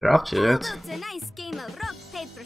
They're up to it. Nice rock, paper.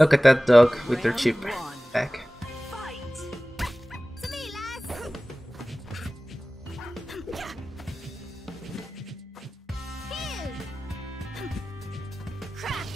Look at that dog with their cheap back. Fight! To me, lads! Here! Crack!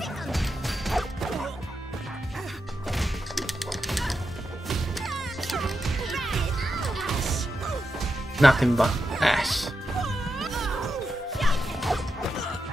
Second! Nothing but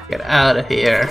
Get out of here.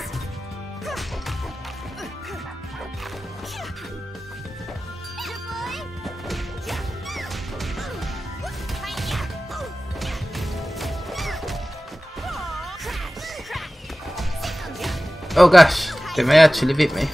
Oh gosh, they may actually beat me.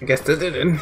I guess they didn't.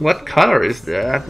What color is that?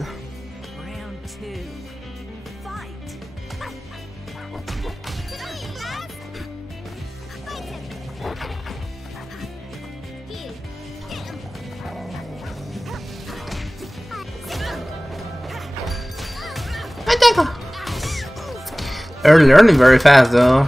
They're learning very fast though.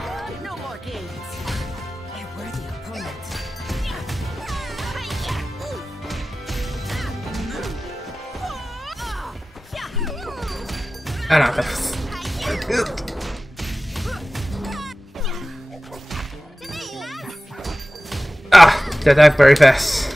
I. Ah, they attack very fast.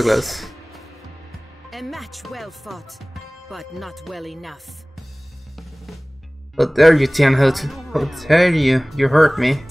Close. A match well fought, but not well enough. How dare you, Tianhuo? How dare you? You hurt me.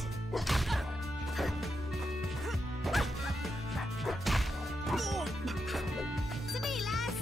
today, lads!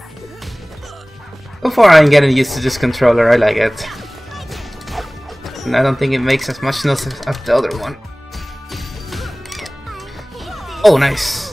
So far I'm getting used to this controller, I like it. And I don't think it makes as much noise as the other one. Oh, nice.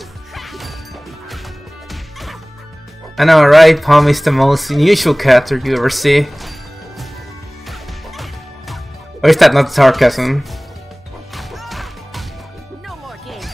I know, right? Pom is the most unusual character you ever see. Or is that not sarcasm? No more games.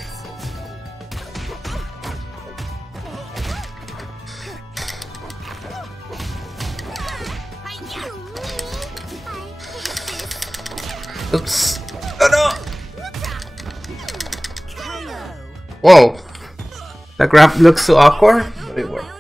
You mean I hate this? Oops. Oh no! Whoa! That grab looks so awkward, but it worked.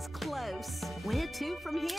Was close. Where to from here?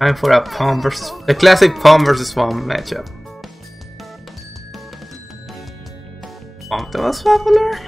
Time for a Pom versus the classic Pom versus Pom matchup. Pom was popular?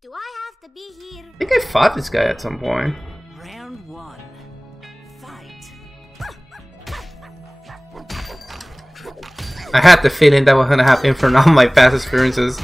Do I have to be here? I think I fought this guy at some point. Round one. Fight. I had the feeling that was gonna happen from all my past experiences.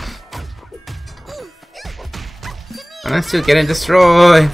I'm still getting destroyed.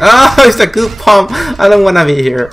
Oh, it's a good pump. I don't wanna be here.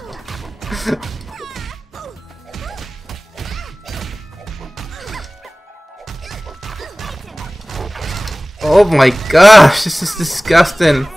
oh my gosh, this is disgusting.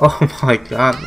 Oh my god.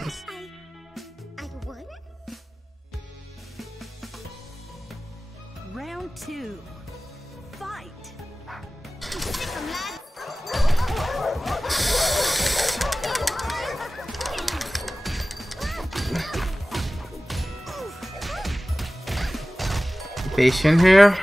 Patient here.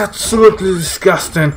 Absolutely disgusting.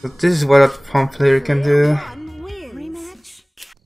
But this is what a Pom player can do.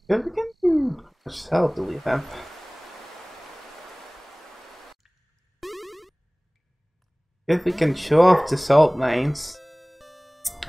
Yeah, we can. Help do we have? If we can show off the salt mines.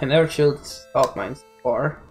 I never showed salt mines before.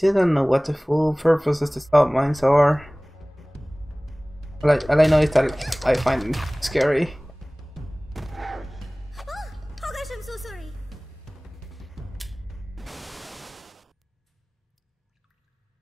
Still don't know what the full purpose of the salt mines are. All I, all I know is that I find them scary. Oh, oh gosh, I'm so sorry.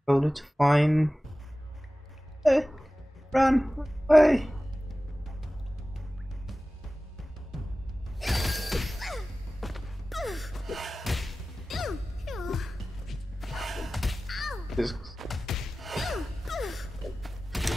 Only to find. Hey, run away! This.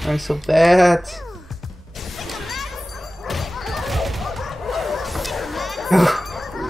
I'm so bad.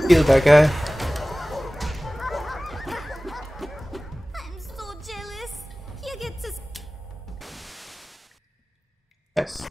Kill that guy. I'm so jealous. You get to. Yes.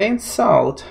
Ain't salt.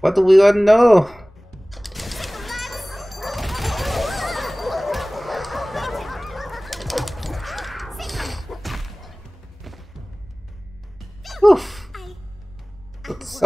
What do we want to know?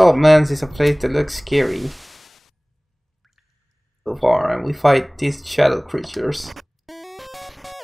But Salt Mines is a place that looks scary. So far, and we fight these shadow creatures.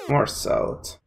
More salt.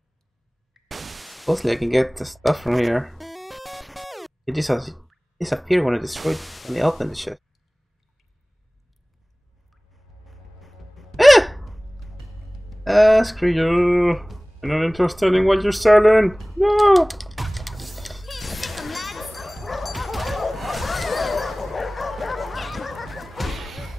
Mostly I can get the stuff from here. It dis- disappeared when I destroyed when I opened the chest. Ah! Ah, screw you! I'm not interested in what you're selling! No!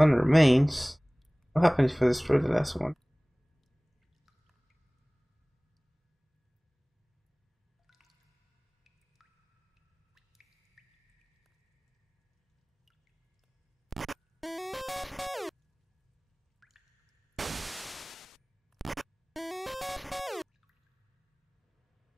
One remains. What happens if I destroy the last one?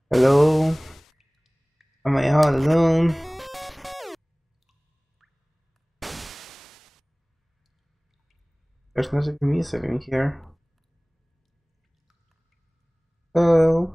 Hello? Am I all alone? There's nothing music in here. Oh.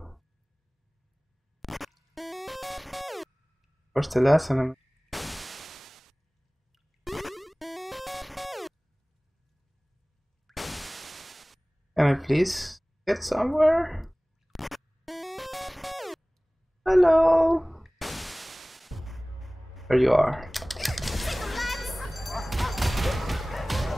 Where's the last one? Can I please get somewhere? Hello? There you are.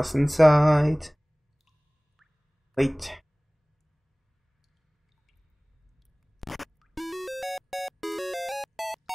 Inside? Wait.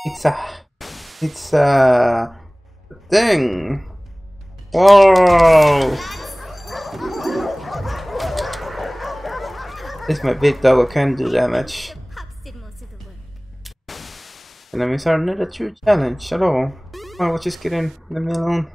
It's a, it's a thing. Whoa! This my big dog can do damage. The pups did most of the work. Enemies are not a true challenge at all. Oh, we'll just get in the middle.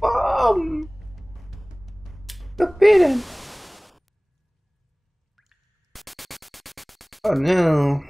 Bomb! Forbidden! Oh no.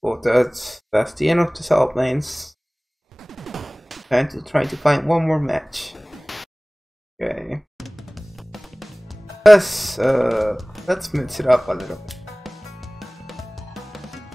Well, that's that's the end of the salt lanes. Time to try to find one more match. Okay. Let's uh let's mix it up a little bit.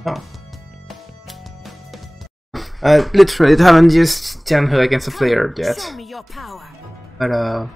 Oh. I literally haven't used Tianhuo against a player yet, Show me your power. but uh,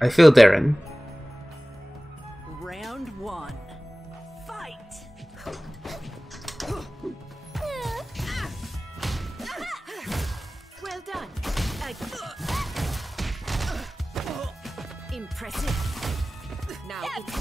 I feel Darren. Round one. Impressive. Now it's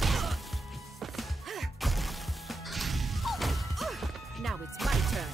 now it's my turn.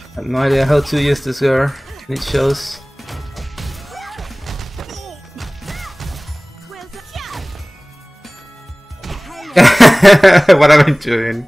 I have no idea how to use this girl. It shows. What am I doing?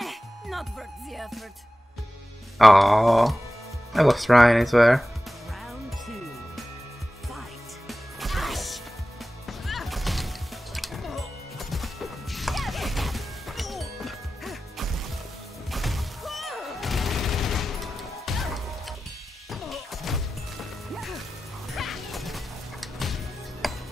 Eh, not worth the effort. Aww. I was trying, I swear.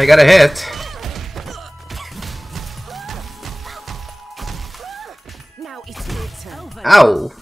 I got a hit. Now it's your turn. Ow!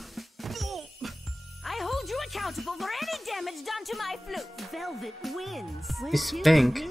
I hold you accountable for any damage done to my flute. Velvet wins. It's pink.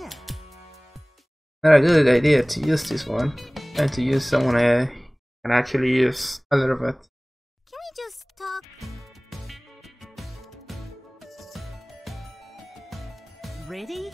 Not a good idea to use this one. And to use someone I can actually use a little bit. Can we just talk? Ready?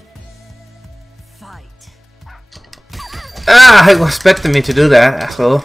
Ah! I was expecting me to do that, asshole.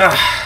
Don't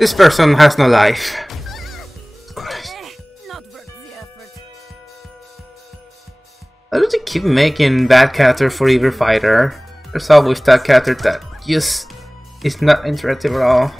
This person has no life. Why do they keep making bad character for every fighter? There's always that character that just is not interactive at all.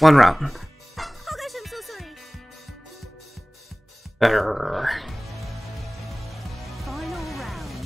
One round. Oh gosh, I'm so sorry. Arrgh. Final round.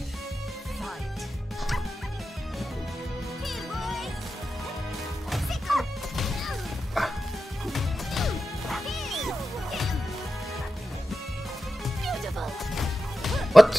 Fight. Here, boy. Beautiful. What?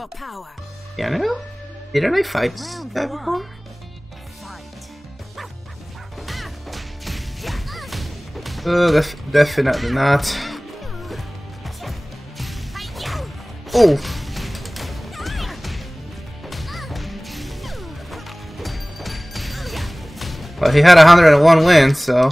Your power. Piano? Didn't I fight Round that before? Fight. Uh, def definitely not. Oh! Well, he had 101 wins, so...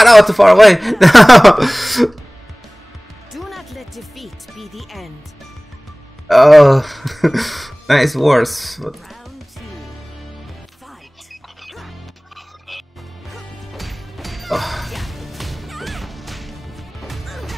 Ah, no, too far away. No. Do not let defeat be the end. Oh, nice worse. But Round two. Fight.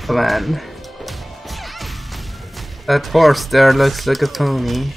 come on. That horse there looks like a pony.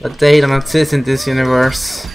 But they don't exist in this universe.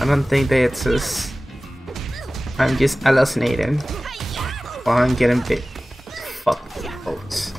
I don't think they exist. I'm just hallucinating. I'm getting bit. Fuck boats.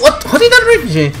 What? How did that reach me?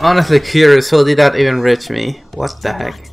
Honestly curious, how did that even reach me? What the heck?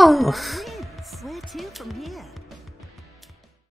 フッ。